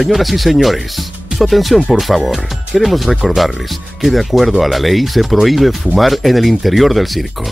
Señoras y señores, su atención por favor. Queremos recordarles que de acuerdo a la ley se prohíbe fumar en el interior del circo.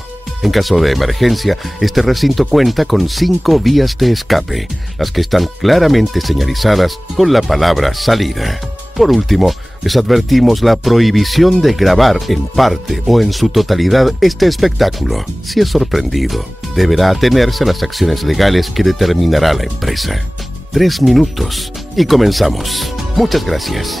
En caso de emergencia, este recinto cuenta con cinco vías de escape, las que están claramente señalizadas con la palabra salida. Por último, les advertimos la prohibición de grabar en parte o en su totalidad este espectáculo. Si es sorprendido, deberá atenerse a las acciones legales que determinará la empresa. Tres minutos y comenzamos. Muchas gracias.